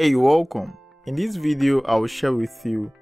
Hey, welcome. In this video, I will share with you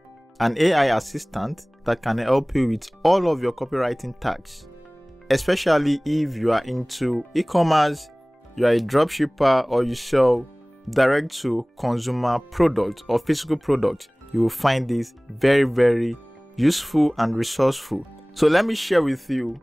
an AI assistant that can help you with all of your copywriting tasks, especially if you are into e-commerce, you are a dropshipper or you sell direct to consumer product or physical product. You will find this very, very useful and resourceful. So let me share with you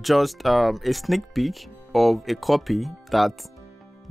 just um, a sneak peek of a copy that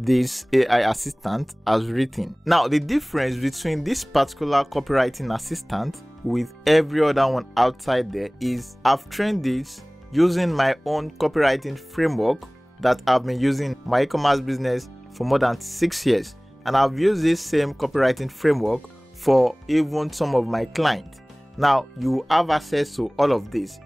this AI assistant has written. Now, the difference between this particular copywriting assistant with every other one outside there is I've trained this using my own copywriting framework that I've been using my e-commerce business for more than six years. And I've used this same copywriting framework for even some of my clients. Now, you have access to all of this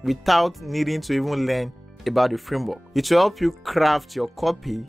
without needing to even learn about the framework. It will help you craft your copy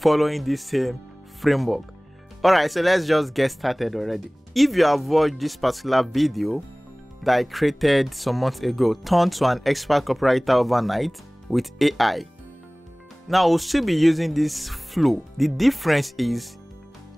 following this same framework. Alright, so let's just get started already. If you have watched this particular video that I created some months ago, turn to an expert copywriter overnight with AI. Now we'll still be using this flow. The difference is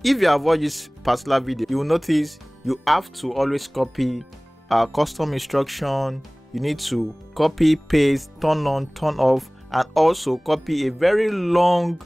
if you have watched this particular video, you will notice you have to always copy a custom instruction. You need to copy, paste, turn on, turn off, and also copy a very long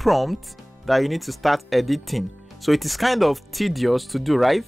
prompt that you need to start editing. So it is kind of tedious to do, right?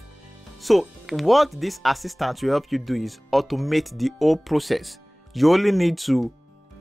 So what this assistant will help you do is automate the whole process. You only need to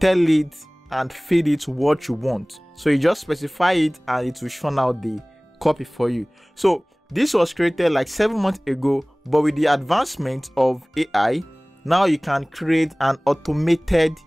tell it and feed it what you want. So you just specify it and it will churn out the copy for you. So this was created like seven months ago, but with the advancement of AI, now you can create an automated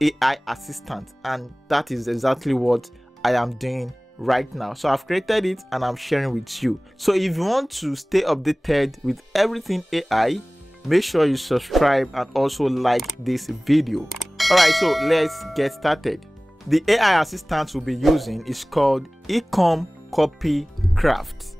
AI assistant, and that is exactly what I am doing right now. So I've created it and I'm sharing with you. So if you want to stay updated with everything AI, make sure you subscribe and also like this video. Alright, so let's get started. The AI assistant we'll be using is called Ecom Copy Craft.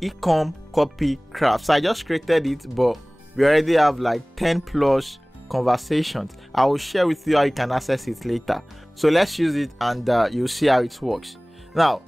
Ecom Copy Craft. So I just created it, but we already have like 10 plus conversations. I will share with you how you can access it later. So let's use it and uh, you'll see how it works. Now,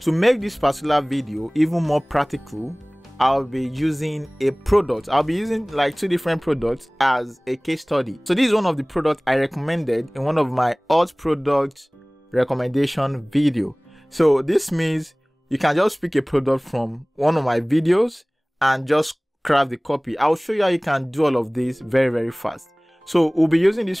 to make this particular video even more practical, I'll be using a product. I'll be using like two different products as a case study. So this is one of the products I recommended in one of my odd product recommendation video. So this means you can just pick a product from one of my videos and just craft the copy. I'll show you how you can do all of this very, very fast. So we'll be using this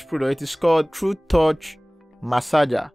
product. It is called True Touch Massager.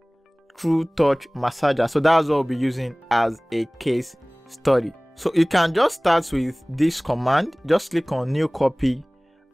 True Touch Massager. So that's what we'll be using as a case study. So you can just start with this command. Just click on new copy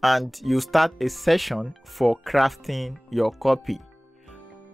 and you start a session for crafting your copy.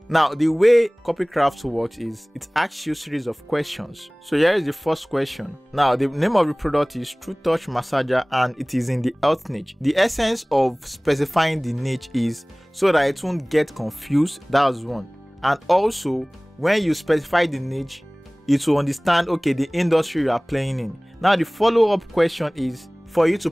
Now, the way Copycraft works is it asks you a series of questions. So here is the first question. Now, the name of the product is True Touch Massager and it is in the health niche. The essence of specifying the niche is so that it won't get confused. That's one. And also, when you specify the niche, it will understand, okay, the industry you are playing in. Now, the follow-up question is for you to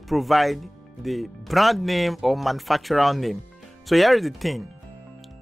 provide the brand name or manufacturer name. So here is the thing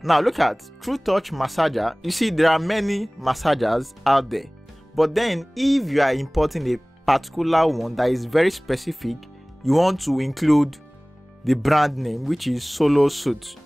now look at True Touch Massager. You see there are many massagers out there. But then if you are importing a particular one that is very specific, you want to include the brand name which is Solo Suit.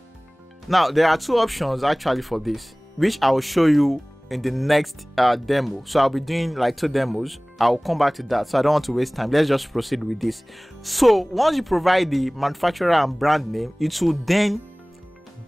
Now there are two options actually for this which I will show you in the next uh, demo. So I'll be doing like two demos. I'll come back to that. So I don't want to waste time. Let's just proceed with this. So once you provide the manufacturer and brand name, it will then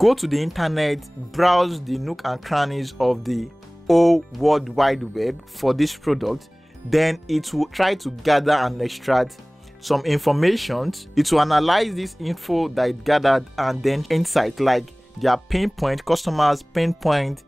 go to the internet, browse the nook and crannies of the whole world wide web for this product, then it will try to gather and extract some information. It will analyze this info that it gathered and then insight like their pain point, customers' pain point,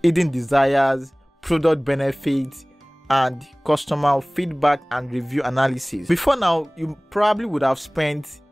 hidden desires, product benefits, and customer feedback and review analysis. Before now, you probably would have spent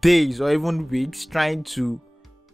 days or even weeks trying to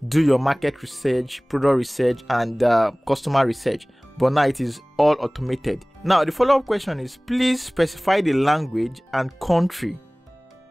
do your market research, product research, and uh, customer research. But now it is all automated. Now, the follow up question is please specify the language and country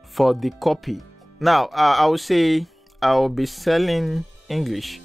for the copy. Now, uh, I will say I will be selling English.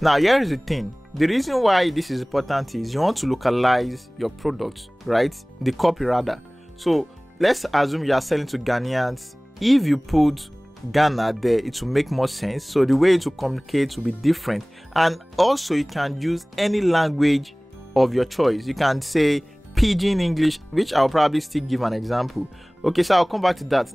Now, here is the thing the reason why this is important is you want to localize your product, right? The copy rather. So let's assume you are selling to Ghanaians. If you put Ghana there, it will make more sense. So the way to communicate will be different. And also, you can use any language of your choice. You can say pidgin English, which I'll probably still give an example. Okay, so I'll come back to that.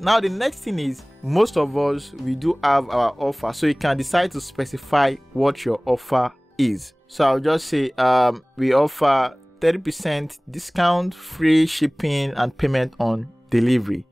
Now, the next thing is most of us we do have our offer, so you can decide to specify what your offer is. So I'll just say um, we offer 30% discount, free shipping, and payment on delivery.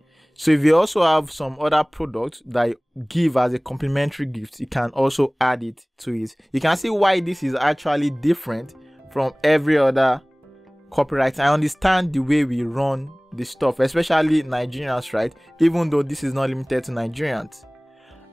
So if you also have some other products that give as a complimentary gift, you can also add it to it. You can see why this is actually different from every other copyright. I understand the way we run the stuff, especially Nigerians, right? Even though this is not limited to Nigerians.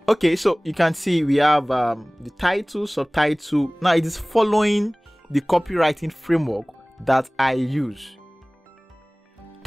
Okay, so you can see we have um, the title, subtitle. Now it is following the copywriting framework that I use.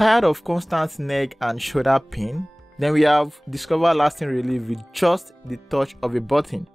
Tired of constant neck and shoulder pain? Then we have discover lasting relief with just the touch of a button.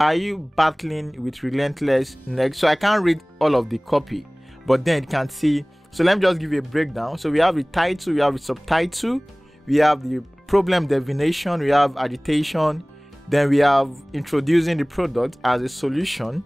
Are you battling with relentless neck? So I can't read all of the copy, but then you can see. So let me just give you a breakdown. So we have the title, we have the subtitle, we have the problem definition, we have agitation, then we have introducing the product as a solution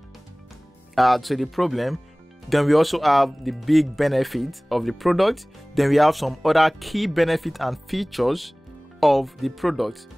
uh, to the problem. Then we also have the big benefits of the product. Then we have some other key benefits and features of the product.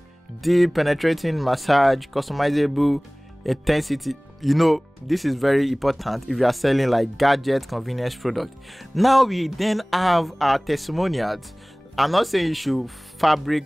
Deep penetrating massage, customizable intensity. You know, this is very important if you are selling like gadget convenience product. Now we then have our testimonials. I'm not saying you should fabric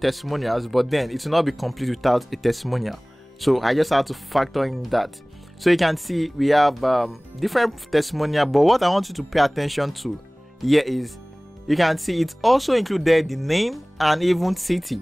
testimonials, but then it will not be complete without a testimonial. So I just have to factor in that. So you can see we have um, different testimonial, but what I want you to pay attention to here is you can see it also included the name and even city,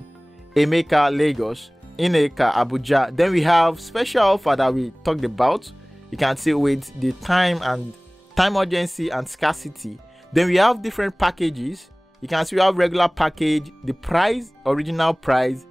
Emeka, Lagos, Ineka, Abuja. Then we have special offer that we talked about. You can see with the time and time urgency and scarcity. Then we have different packages. You can see we have regular package, the price, original price,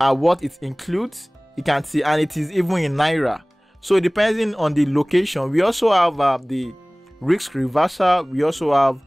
and what it includes. You can see, and it is even in naira. So depending on the location, we also have uh, the risk reversal. We also have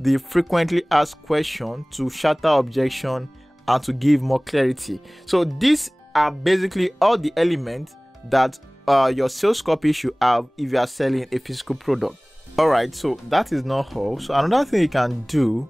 the frequently asked question to shatter objection and to give more clarity. So these are basically all the elements that uh, your sales copy should have if you are selling a physical product. All right, so that is not all. So another thing you can do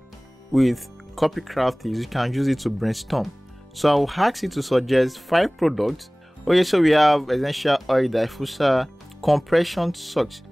with copycraft is you can use it to brainstorm. So I will ask you to suggest five products Okay, so we have essential oil diffuser, compression socks.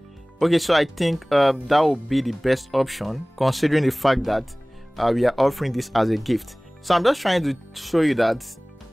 Okay, so I think um, that would be the best option considering the fact that uh, we are offering this as a gift. So I'm just trying to show you that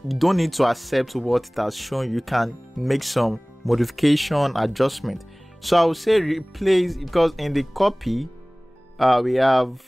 you don't need to accept what it has shown. You can make some modification, adjustment. So I would say replace because in the copy uh, we have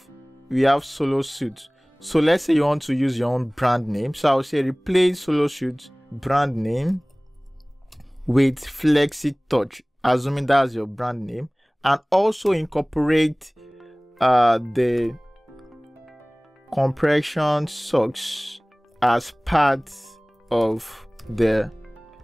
we have solo suit. So let's say you want to use your own brand name. So I would say replace solo suit brand name with Flexi Touch, assuming that's your brand name, and also incorporate uh, the compression socks as part of the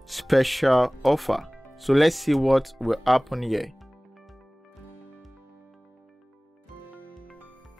special offer. So let's see what will happen here.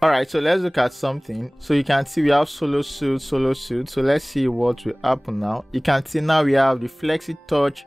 All right so let's look at something. So you can see we have solo suit solo suit. So let's see what will happen now. You can see now we have the flexi touch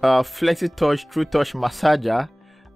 uh flexi touch true touch massager.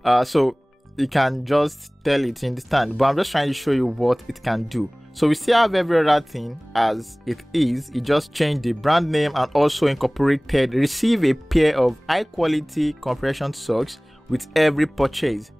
Uh so you can just tell it in the stand but i'm just trying to show you what it can do. So we still have every other thing as it is. It just changed the brand name and also incorporated receive a pair of high quality compression socks with every purchase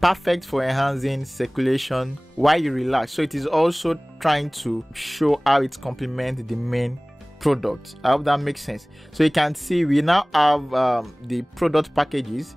perfect for enhancing circulation while you relax. So it is also trying to show how it complements the main product. I hope that makes sense. So you can see we now have um, the product packages,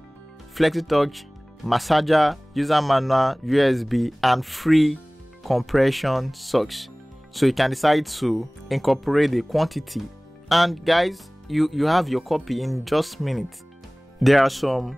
FlexiTouch, massager, user manual, USB, and free compression socks. So you can decide to incorporate the quantity. And guys, you you have your copy in just minutes. There are some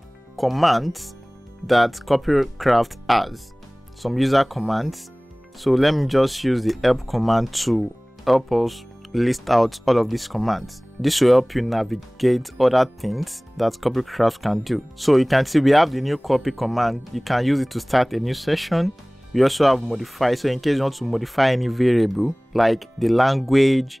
commands that Copycraft has some user commands. So let me just use the help command to help us list out all of these commands. This will help you navigate other things that Copycraft can do. So you can see we have the new copy command. You can use it to start a new session. we also have modify so in case you want to modify any variable like the language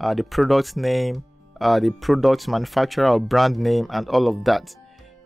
uh, the product name uh, the product manufacturer or brand name and all of that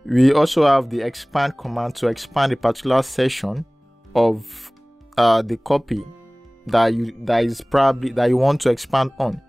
we also have the expand command to expand a particular section of uh, the copy that you that is probably that you want to expand on.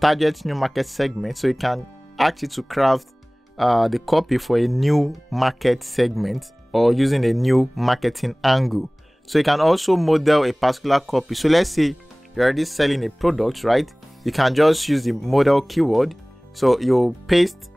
Target new market segment so you can actually to craft uh, the copy for a new market segment or using a new marketing angle. So you can also model a particular copy. So let's say you're already selling a product right? You can just use the model keyword. So you paste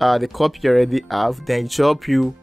uh, the copy you already have then it should help you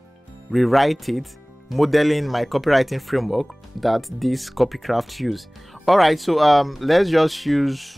rewrite it modeling my copywriting framework that this copycraft use. All right so um let's just use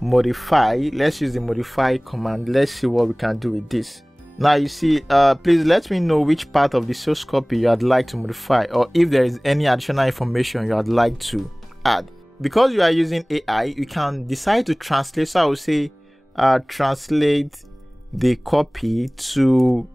modify let's use the modify command. Let's see what we can do with this. Now you see uh please let me know which part of the source copy you'd like to modify or if there is any additional information you'd like to add. Because you are using ai you can decide to translate. So i would say uh translate the copy to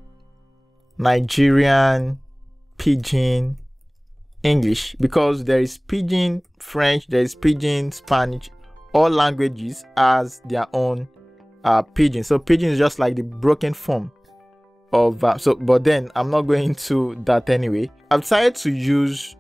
nigerian pidgin English because there is Pidgin French, there is Pidgin Spanish. All languages has their own uh, Pidgin. So Pidgin is just like the broken form of uh, so. But then I'm not going to that anyway. I've decided to use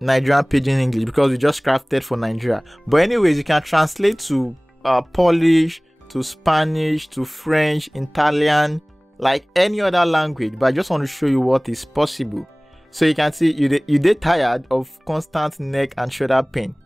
Nigerian Pidgin English because we just crafted for Nigeria. But anyways, you can translate to uh, Polish, to Spanish, to French, Italian, like any other language. But I just want to show you what is possible. So you can see you de- you get tired of constant neck and shoulder pain.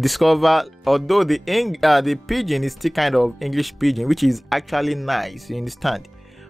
Discover although the Eng- uh, the pidgin is still kind of English pidgin, which is actually nice. You understand?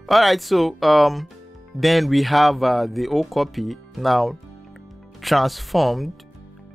All right, so um, then we have uh, the old copy now transformed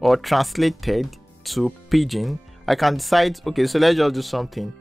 or translated to pidgin. I can decide. Okay, so let's just do something.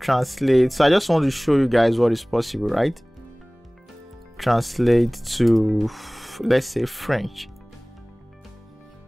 Translate. So I just want to show you guys what is possible, right? translate to let's say French.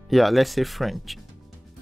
Yeah, let's say French.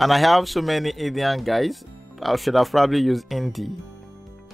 And I have so many Indian guys. I should have probably used Hindi.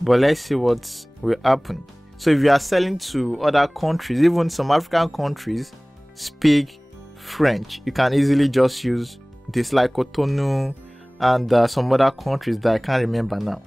But let's see what will happen. So if you are selling to other countries, even some African countries speak French, you can easily just use this like Cotonou and uh, some other countries that I can't remember now.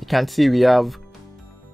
You can see we have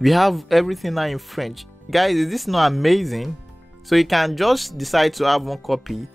we have everything now in French. Guys is this not amazing? So you can just decide to have one copy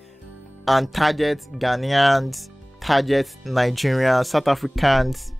and target ghanaians target nigerians south africans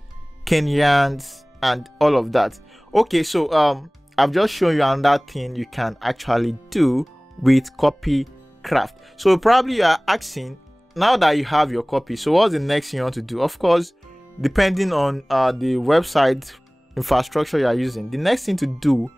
kenyans and all of that. Okay so um i've just shown you another thing you can actually do with copy craft so probably you are asking now that you have your copy so what's the next thing you want to do of course depending on uh, the website infrastructure you are using the next thing to do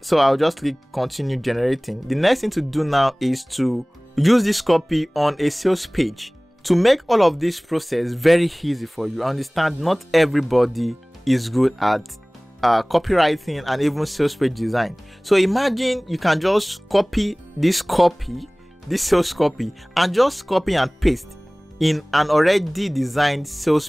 so I'll just click continue generating. The next thing to do now is to use this copy on a sales page. To make all of this process very easy for you, understand not everybody is good at uh, copywriting and even sales page design. So imagine you can just copy this copy, this sales copy, and just copy and paste in an already designed sales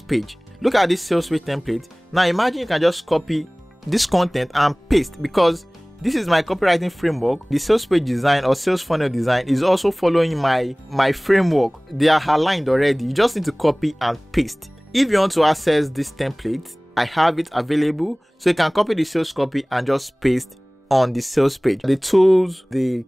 page. Look at this sales page template. Now imagine you can just copy this content and paste because this is my copywriting framework. The sales page design or sales funnel design is also following my my framework. They are aligned already. You just need to copy and paste. If you want to access this template i have it available. So you can copy the sales copy and just paste on the sales page. The tools the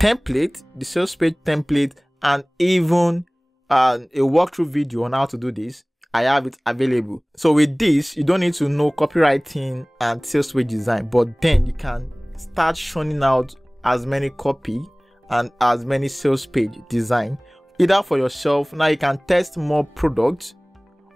template the sales page template and even uh, a walkthrough video on how to do this I have it available. So with this, you don't need to know copywriting and sales page design, but then you can start churning out as many copy and as many sales page design either for yourself now you can test more products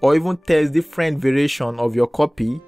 or even test different variation of your copy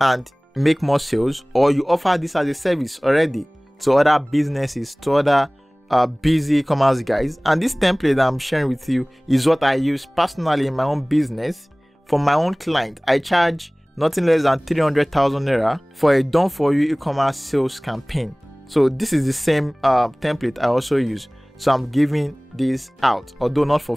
and make more sales or you offer this as a service already to other businesses to other uh, busy commerce guys and this template that i'm sharing with you is what i use personally in my own business for my own client i charge nothing less than 300,000 naira for a done for you e-commerce sales campaign. So this is the same uh, template I also use. So I'm giving this out, although not for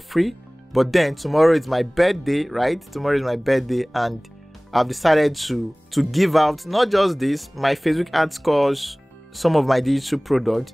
free. But then tomorrow is my birthday, right? Tomorrow is my birthday, and I've decided to to give out not just this, my Facebook ads course, some of my digital products,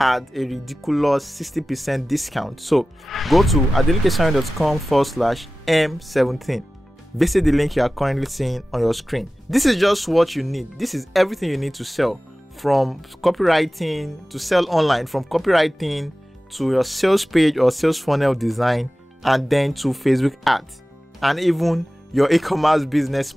at a ridiculous 60% discount. So go to adelekesamuel.com forward slash M17. Visit the link you are currently seeing on your screen. This is just what you need. This is everything you need to sell from copywriting to sell online, from copywriting to your sales page or sales funnel design, and then to Facebook ads, and even your e-commerce business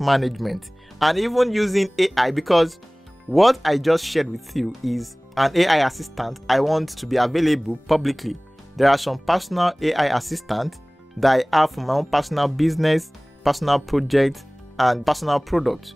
management, and even using AI because what I just shared with you is an AI assistant I want to be available publicly. There are some personal AI assistants that I have for my own personal business, personal project, and personal products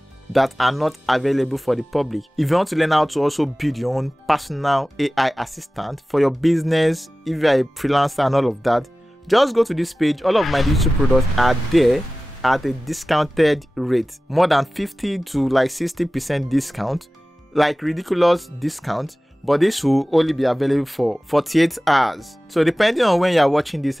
that are not available for the public. If you want to learn how to also build your own personal AI assistant for your business, if you're a freelancer and all of that, just go to this page. All of my digital products are there at a discounted rate, more than 50 to like 60% discount, like ridiculous discount. But this will only be available for 48 hours. So depending on when you are watching this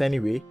anyway.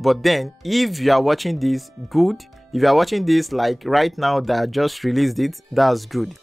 But then if you are watching this, good if you are watching this like right now that I just released it that's good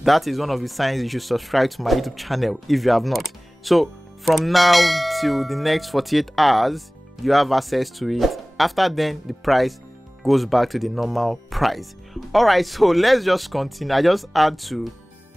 that is one of the signs you should subscribe to my youtube channel if you have not so from now till the next 48 hours you have access to it after then the price goes back to the normal price all right so let's just continue i just had to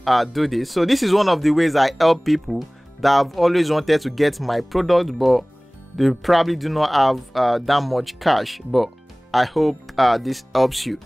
uh, do this so this is one of the ways i help people that have always wanted to get my product but they probably do not have uh, that much cash but I hope uh, this helps you.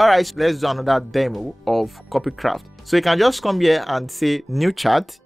Alright, so let's do another demo of Copycraft. So you can just come here and say new chat,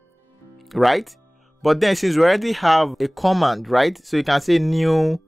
right? But then since we already have a command, right? So you can say new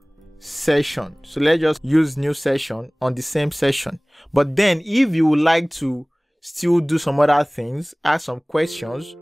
session. So let's just use new session on the same session. But then if you would like to still do some other things, ask some questions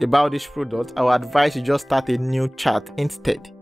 about this product, I would advise you just start a new chat instead.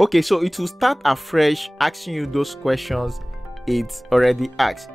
Okay, so it will start afresh asking you those questions it's already asked.